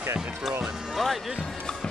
Okay, it's rolling. All right, dude.